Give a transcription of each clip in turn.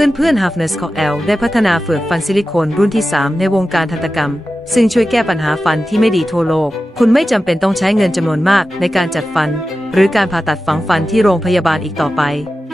เพื่อนเพื่อน h a f n e s c o l ได้พัฒนาเฟือกฟันซิลิโคนรุ่นที่ 3 ในวงการทันตกรรม ซึ่งช่วยแก้ปัญหาฟันที่ไม่ดีทั่วโลก คุณไม่จำเป็นต้องใช้เงินจำนวนมากในการจัดฟัน หรือการผ่าตัดฝังฟันที่โรงพยาบาลอีกต่อไป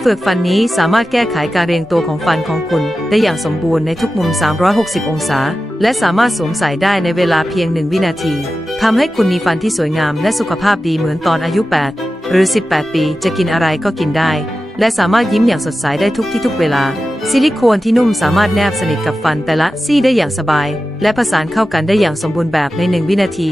เฟือกฟันนี้สามารถแก้ไขการเรียงตัวของฟันของคุณ ได้อย่างสมบูรณ์ในทุกมุม 360 องศา และสามารถสวมใส่ได้ในเวลาเพียง1วินาทีทำให้คุณมีฟันที่สวยงามและสุขภาพดีเหมือนตอนอายุ 8 หรือ 18 ปีจะกินอะไรก็กินได้ และสามารถยิ้มอย่างสดใสได้ทุกที่ทุกเวลา ซิลิโคนที่นุ่มสามารถแนบสนิทกับฟันแต่ละซี่ได้อย่างสบาย และผสานเข้ากันได้อย่างสมบูรณ์แบบในหนึ่งวินาที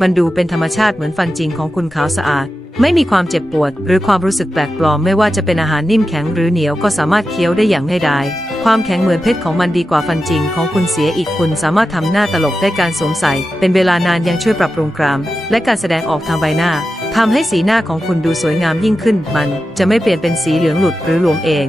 มันดูเป็นธรรมชาติเหมือนฟันจริงของคุณขาวสะอาด ไม่มีความเจ็บปวด หรือความรู้สึกแปลกปลอมไม่ว่าจะเป็นอาหารนิ่มแข็งหรือเหนียวก็สามารถเคี้ยวได้อย่างง่ายดายความแข็งเหมือนเพชรของมันดีกว่าฟันจริงของคุณเสียอีกคุณสามารถทำหน้าตลกได้การสวมใส่ เป็นเวลานานยังช่วยปรับปรุงกราม และการแสดงออกทางใบหน้าทำให้สีหน้าของคุณดูสวยงามยิ่งขึ้น มันจะไม่เปลี่ยนเป็นสีเหลืองหลุดหรือหลวมเอง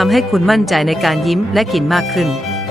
ทำให้คุณมั่นใจในการยิ้มและกินมากขึ้น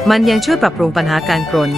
มันยังช่วยปรับปรุงปัญหาการกรน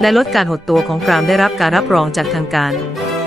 และลดการหดตัวของกรามได้รับการรับรองจากทางการ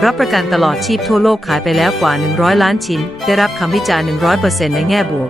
รับประกันตลอดชีพทั่วโลกขายไปแล้วกว่า 100 ล้านชิ้น ได้รับคำวิจารณ์ 100%ในแง่บวก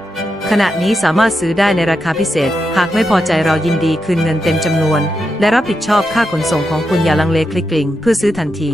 ขณะนี้สามารถซื้อได้ในราคาพิเศษ หากไม่พอใจเรายินดีคืนเงินเต็มจำนวน และรับผิดชอบค่าขนส่งของคุณอย่าลังเลคลิกกลิงเพื่อซื้อทันที